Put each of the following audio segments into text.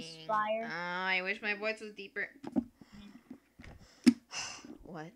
Venus fire. Oh, I wish my voice was deeper. what?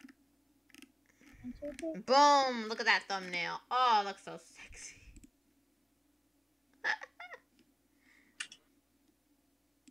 Boom! Look at that thumbnail. Oh, it looks so sexy.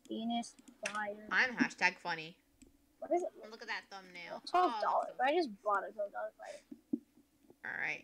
Venus fire. I'm hashtag funny. What is it? Look at that thumbnail. Twelve dollars. it looks I just bought a twelve dollar fire. All right.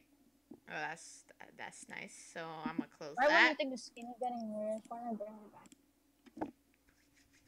Oh, that's that's nice. So I'm gonna close Right when you that. think the skin is getting weird, it's gonna bring it back.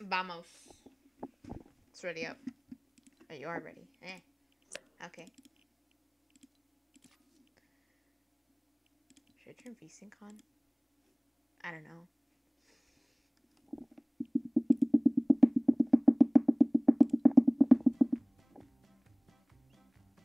Vamos. It's ready up. Oh, you are ready. Eh. Okay. Should I turn VSync on? I don't know.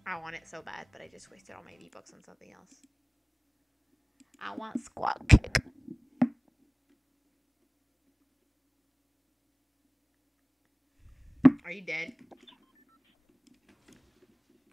I want it so bad, but I just wasted all my V-Bucks on something else. I want squat kick. You dead?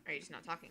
Are you just not talking?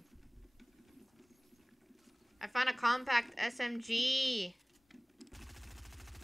I found a compact SMG.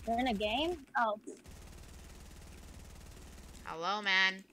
You're in a game? Oh, Hello, man.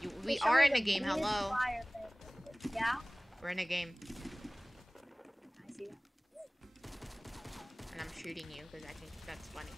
You, we are in a game. Hello. Yeah, We're in a game, I see that. and I'm shooting you because I think that's funny.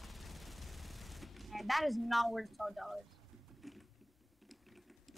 And that is not worth twelve dollars.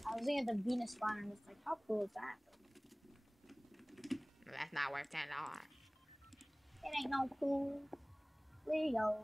I was looking at the Venus fire and it's like, how cool is that? That's not worth ten dollars. It ain't no cool. Leo.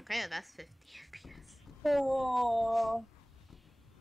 Okay, that's fifty FPS. Oh.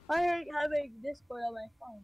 I hate having Discord on my phone.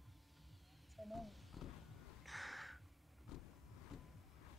It's annoying.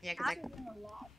Yeah, cause I, I'm doing a lot.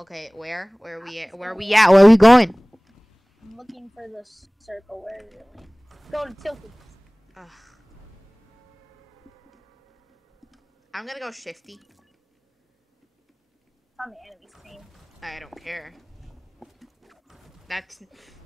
okay, where, where are we, at? where are we at? Where are we going? Looking for the circle. Where is it? Like, go to Tilted. Ugh. I'm gonna go shifty. It's on the enemy screen. I don't care. That's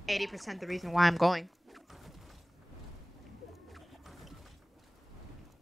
80% the reason why I'm going.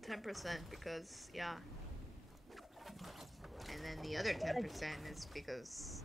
10% because, yeah. And then the other 10% is because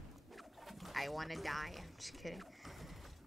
I want to die. I'm just kidding.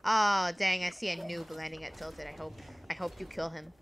Oh, dang, I see a noob landing at Tilted. I hope I hope you kill him.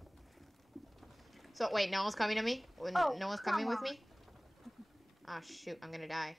So, wait, no one's coming to me? Oh, no one's coming come with me? Oh, shoot, I'm gonna die.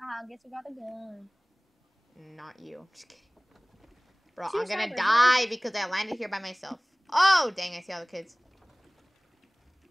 Ah, I guess who got the gun? Not you. Just kidding. Bro, Two I'm gonna snipers, die because I landed here by myself. Oh, dang, I see all the kids.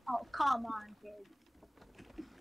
Oh, come on, kids.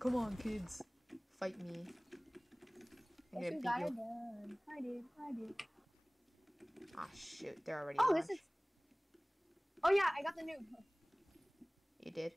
Come on, kids. Fight me. I'm Guess beat got a you. gun? I did. I did. Oh, shoot, they're already Oh, launched. this is. Oh yeah, I got the new. You did?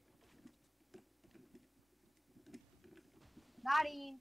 Got him.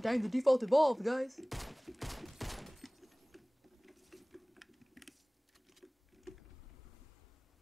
Dang, the default evolved, guys.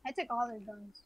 I took all their guns.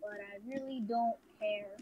But I really don't care.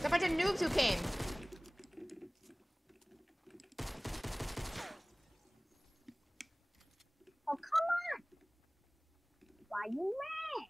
It's a bunch of noobs who came. Oh, come on! Why you mad?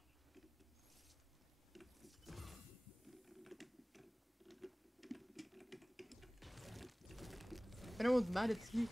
If anyone's mad, it's you.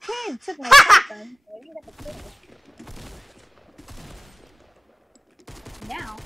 Kid took my shotgun. I didn't get the kill. Now,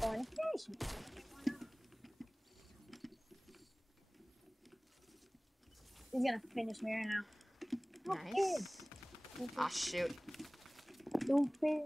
going to finish He's gonna finish me right now. Nice. Stupid. Oh, shoot. Stupid.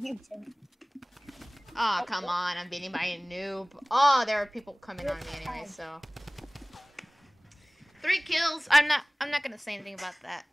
You too. Oh, come on. I'm beating by a noob. Oh, there are people coming on me anyway, so. Three kills. I'm not I'm not gonna say anything about that.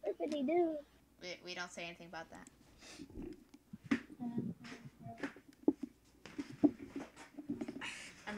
What did he do? We, we don't say anything about that.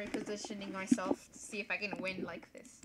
repositioning myself to see if I can win like this.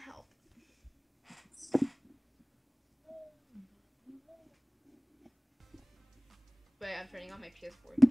Help. Wait, I'm turning on my PS4.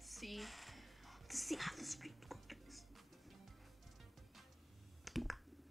See. See how the screen goes.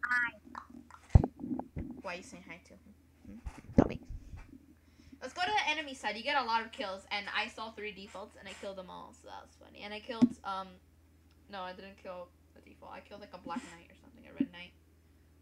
Hi. Why are you saying hi to? To the enemy side. You get a lot of kills, and I saw three defaults, and I killed them all, so that was funny. And I killed, um, no, I didn't kill the default. I killed like a black knight or something, a red knight,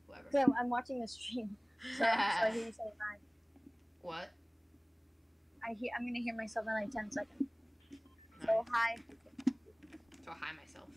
whoever. So I'm, watching the stream. So, so I hear you say hi. what? I hear. I'm gonna hear myself in like ten seconds. So hi. So hi myself.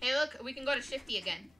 hey, look, we can go to Shifty again.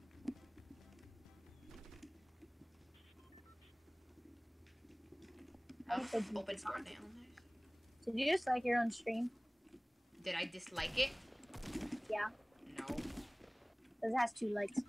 Oh, open just door now. Did you just like your own stream? Did I dislike it? Yeah. No. Because it has two likes.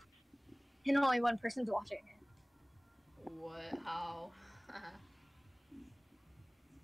And only one person's watching it. What? How?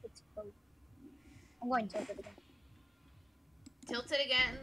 It's both. I'm going to tilt it again. Tilted again.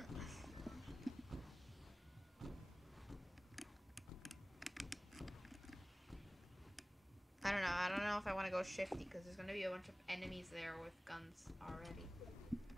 I don't know. I don't know if I want to go shifty because there's going to be a bunch of enemies there with guns already.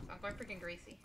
So I'm going freaking greasy.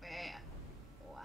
Wait. Wow.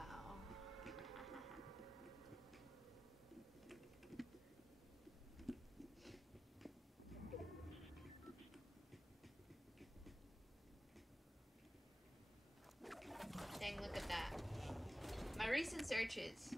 Dang, look at that. My recent searches.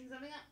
mixing something up.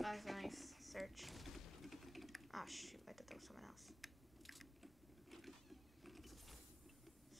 That was a nice search. Oh shoot, I thought that was someone else.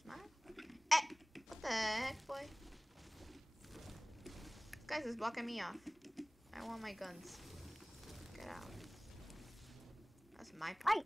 Smile? Hey! What the heck, boy? This guy's is blocking me off. I want my guns. Get out. That's my part.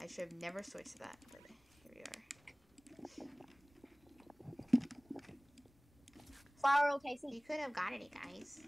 I should have never switched to that, but here we are. Flower OKC. You could have got it, guys.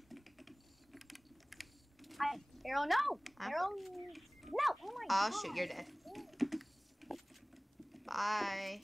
Hi. Arrow, no! Arrow, no! Oh my Oh god. shoot, you're dead. Bye.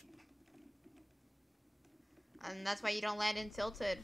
And that's why you don't land in tilted.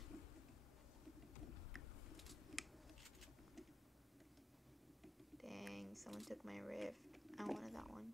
Dang, someone took my rift. I wanted that one.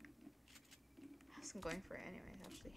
I was going for it anyways, actually.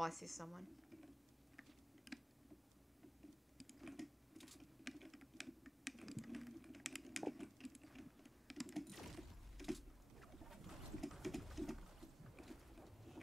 Oh, I see someone.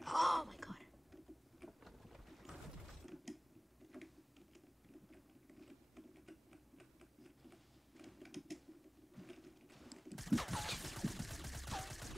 Oh my god.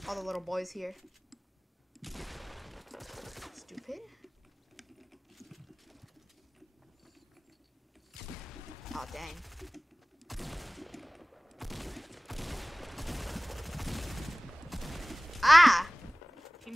All the little boys here. Stupid. Oh dang. Ah!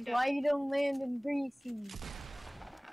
Why you don't land in Greasy?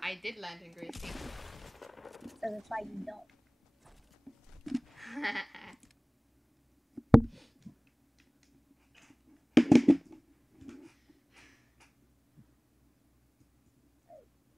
I did land in Greasy. So that's why you don't.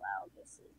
Wow, this is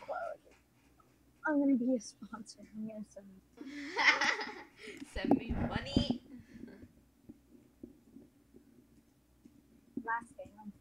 quality. I'm gonna be a sponsor. I'm gonna send Send me money. Last game.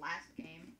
Last game.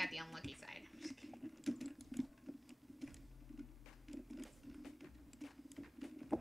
got the unlucky side. I'm just kidding.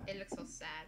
It looks so sad.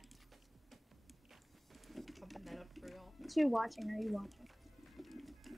Open that up for real. It's you watching. Are you watching?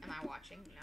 Am I watching? No.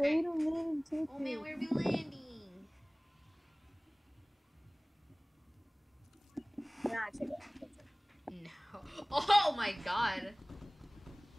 Okay. Wait a minute, take Oh man, where are we landing? Nah, it's okay. No. Oh my god.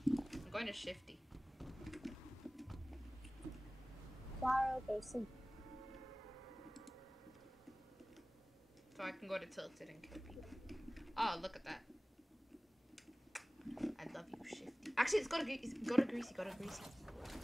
I'm going to Shifty. Okay, see. So I can go to Tilted and kill people. Oh, look at that. I love you, Shifty. Actually, let's go to Greasy. Go to Greasy. Go to Greasy.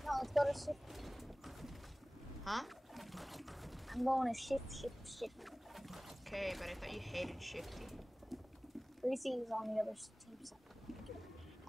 No, let's go to shifty. Huh? I'm going to shift, shift, shift. Okay, but I thought you hated Shifty. Greasy is on the other s- team side.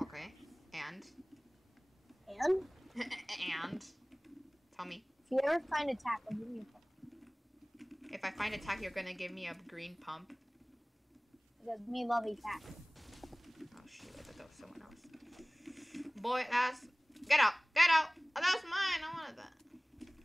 Okay. And? And and? Tell me. if you ever find a tack, I'll give you a point. If I find attack, you're gonna give me a green pump. Because me love a tack. Oh shoot, I thought that was someone else. Boy, ass. Get out! Get out! Oh, that's mine! I wanted that.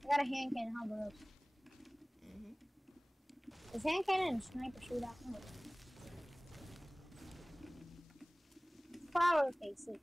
I got a hand cannon. How about those? hmm Is hand cannon and sniper shootout? No. Flower, okay, see.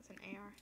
It's an AR.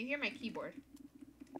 Do you hear my keyboard?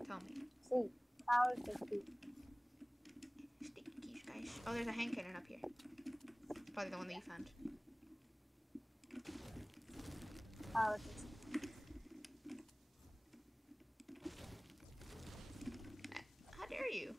Tell me. See. Flower, okay, see. Sticky guys. Oh, there's a hand cannon up here. Probably the one that you found. Okay, see. How dare you?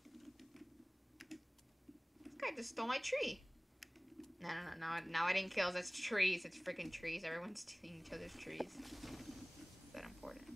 This guy just stole my tree. No, no, no, no. Now I didn't kill. It's trees. It's freaking trees. Everyone's stealing each other's trees. Is that important?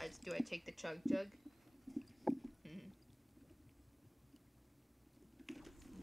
Guys, do I take the chug jug? Mhm.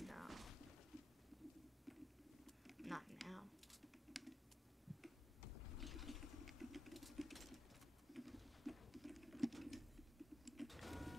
No. Not now.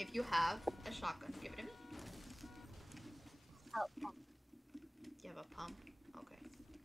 If you have a shotgun, give it to me. Out pump. You have a pump? Okay.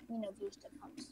You know, booster pumps.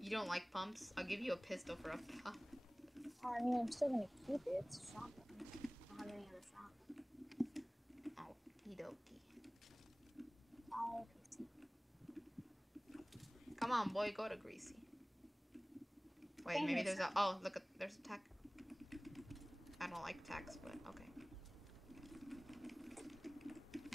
You don't like pumps? I'll give you a pistol for a pump. Oh, I mean, I'm still gonna keep it. It's a shotgun. I don't have any other shotgun. Oh, dokie. Okay. Come on, boy, go to Greasy. Wait, Dang maybe there's a. Oh, look at. There's a tack. I don't like tacks, but okay.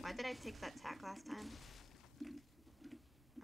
Why did I take that tack last time?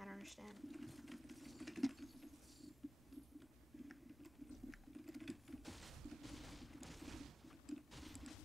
I don't understand.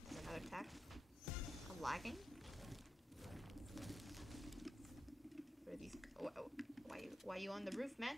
There's another tack. I'm lagging? Where are these? wh- wh- Why you? You on the roof, man?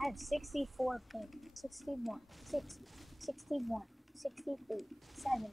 I have 64 ping. 61, 60, 61, 63, 70.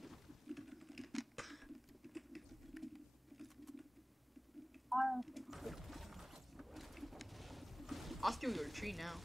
Flower, uh, okay, see. I'll steal your tree now.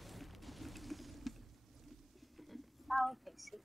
Oh, okay, see.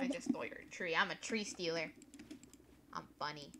I just stole your tree. I'm a tree stealer. I'm funny.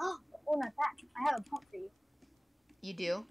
Oh, oh, not that. I have a pump for you. You do?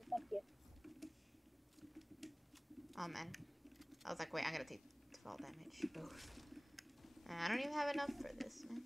It's up here. Oh man. I was like, wait, I'm gonna take fall damage. Oof. I don't even have enough for this, man.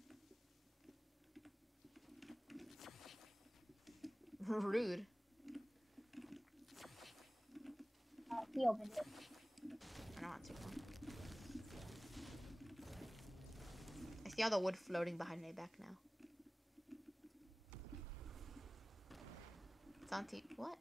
Rude. Uh, he opened it. I don't want to. I see all the wood floating behind my back now. It's on what?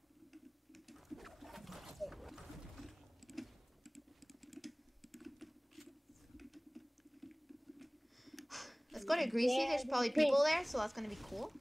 Let's go to Greasy. There's probably people there, so that's gonna be cool.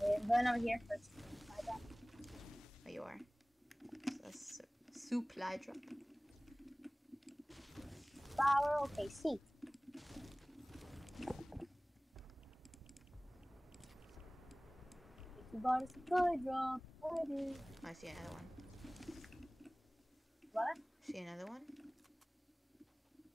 I'm going over here first. Buy that. Oh, you are. So that's su- supply drop. Flower. If you got a supply drop. I see another one. What? See another one?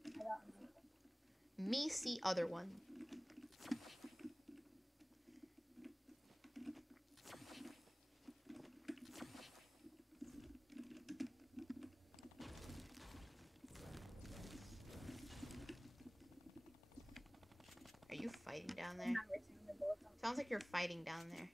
I don't know. Me see other one. Are you fighting down there? Sounds like you're fighting down there.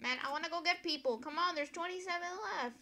Man, I want to go get people. Come on, there's 27 left.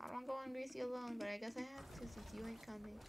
I don't go on Greasy alone, but I guess I have to since you ain't coming.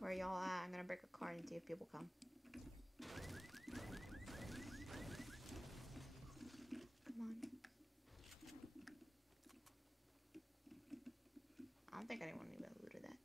Where y'all at? I'm gonna break a card and see if people. Come on. I don't think anyone even looted that.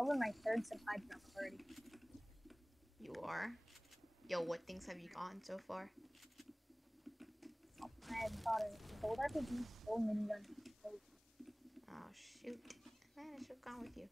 Over my third supply drop already. You are? Yo, what things have you gotten so far? I thought of gold RPG, gold minigun. gold- Oh, shoot. Man, I should have gone with you.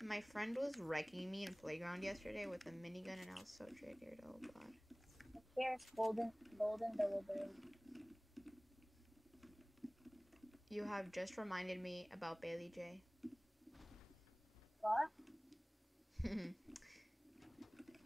My friend was wrecking me in playground yesterday with a minigun and I was so triggered. Oh, God. Here's golden, golden double barrel. You have just reminded me about Bailey J. What?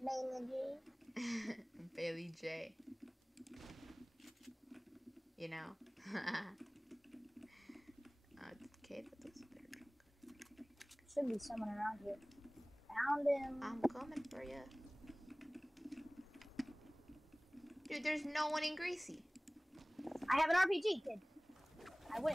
Melody. Bailey J. You know. uh, okay, that was better. Should be someone around here. Found him. I'm coming for you. Dude, there's no one in Greasy. I have an RPG, kid. I win.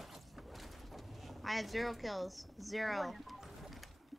I had zero kills. Zero.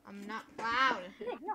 I'm not loud. No.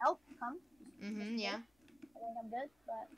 Help, come. Mm-hmm, yeah. I think I'm good, but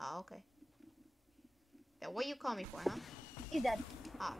Oh, okay. Yeah, what you call me for, huh? he's dead. Ah.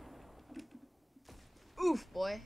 Oof, boy.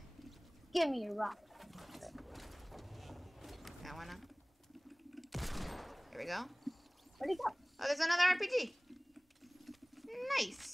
Give me a rock. I wanna. There we go. Where'd he go? Oh, there's another RPG. Nice.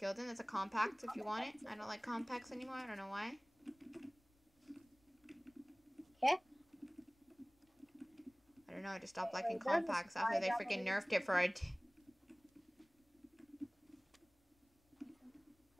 I killed him. That's a compact if you want it. I don't like compacts anymore. I don't know why. Okay. I don't know. I just stopped liking compacts after they freaking nerfed it for a. T-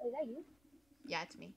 Oh, is that you? yeah, it's me.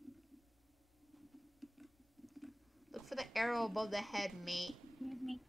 Look for the arrow above the head, mate. Excuse me.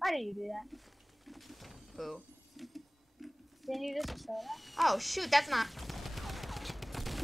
Why did you do that? Boo. Didn't you just show that? Oh shoot, that's not.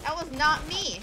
That was not me.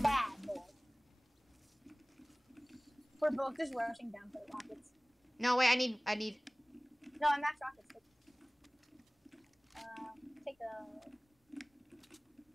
Bad boy. We're both just rushing down for the rockets. No, wait. I need. I need. No, I'm max rockets. Uh, take the.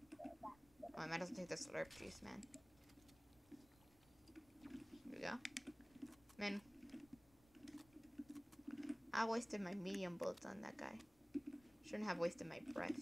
the back. Oh, I might as well take the slurp juice, man. Here we go. Man. I wasted my medium bullets on that guy. Shouldn't have wasted my breath.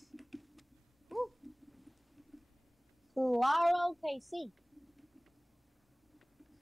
Claro KC.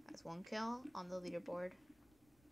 That's one kill on the leaderboard.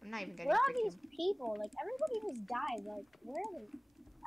I'm not even getting Where are these people? Like everybody just died. Like where are they?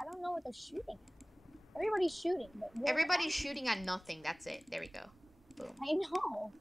I don't know what they're shooting at. Everybody's shooting, but where- Everybody's shooting at nothing. That's it. There we go. Boom. I know.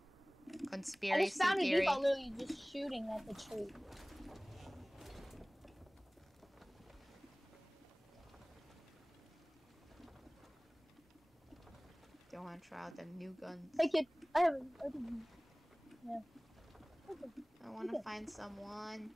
I Conspiracy just found a theory. default literally just shooting at the tree. Don't want to try out the new guns. Hey kid, I have. I have yeah. Okay. I want to Okay. find someone.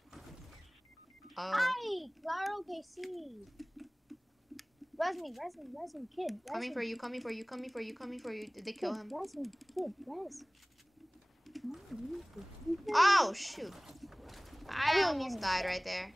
Oh, Hi, Claro KC. Res me, res me, res me, kid. Res coming me. for you, coming for you, coming for you, coming for you. Did they kill Kid, him? Res me, kid, res. Come on, you- you can- Oh, shoot. I Everyone almost needs died right there.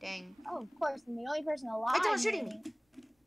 Dang. Oh, of course, I'm the only person alive. Someone's shooting here. me.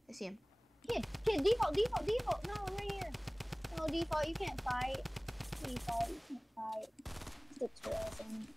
I see him. Kid, kid, default, default, default. No, right here. No, default, you can't fight. Default, you can't fight. Us and.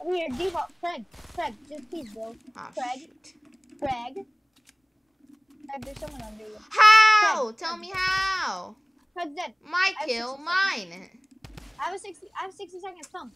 Over here, default. Craig, Craig, just please, bro. Oh, Craig. shoot. Craig. Craig, there's someone under you. How? Craig, Tell Craig. me how. Craig's dead. My I kill, 60 mine. I have a 60. I have 60 seconds. Come.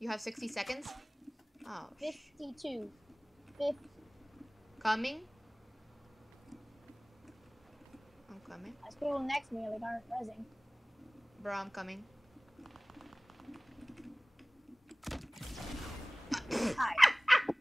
You have 60 seconds? Oh, sh- 52. 50. Coming? I'm coming. There's people next to me like aren't rezzing. Bro, I'm coming. Hi.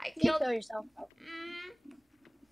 I You killed. kill yourself. Oh. Mm.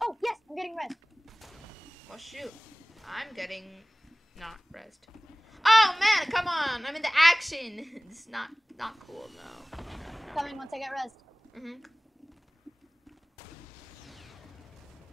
oh, yes, I'm getting res. Well, shoot. I'm getting not rest. Oh man, come on! I'm in the action. It's not not cool. No. Coming once I get res. Mhm.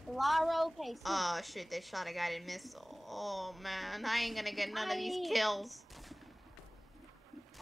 Laro KC. Oh shoot! They shot a guided missile. Oh man, I ain't gonna get none of these kills.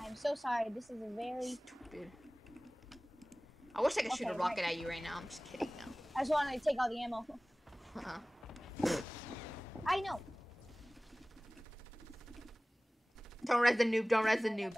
I'm so sorry. This is a very. Stupid. I wish I could shoot a Okay, rocket at you right now. I'm just kidding. No. I just wanted to take all the ammo. Uh-uh. I know. Don't res the noob. Don't res the noob.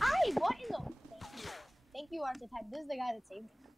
I what in the? Thank you. Thank you, Archetype. This is the guy that saved me.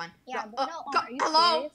Come on. Yeah, Go- but oh, no. go- Are you hello. serious?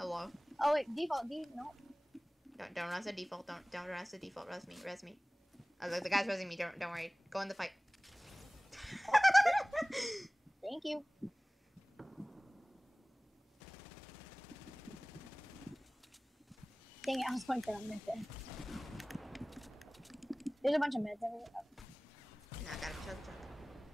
Hello. Oh wait, default D. No. Don't don't res the default. Don't don't res the default. Res me. Res me. Uh, the, the guy's resing me. Don't don't worry. Go in the fight. Thank you. Dang it, I was going for that mid there. There's a bunch of mids everywhere. Oh, Nah, I got chug chug.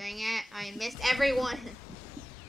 Dang it, I missed everyone.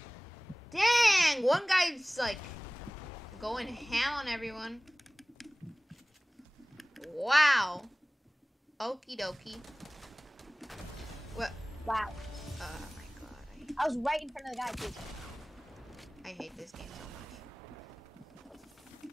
Dang, one guy's like going ham on everyone. Wow. Okie dokie. What? Wow. Oh my god, I was right in front of the guy too. I, I hate this game so much.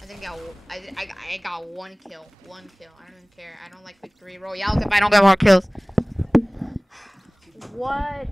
I think I, got- I, I, I got one kill. One kill. I don't even care. I don't like victory royales if I don't get more kills. What?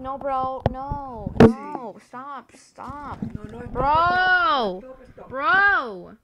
No, bro. No. No. Stop. Stop. No, no, Bro. it, stop. Stop it, stop. Bro.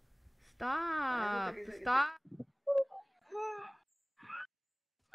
Stop. Stop.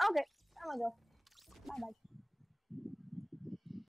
Okay, I'm gonna go. Bye bye.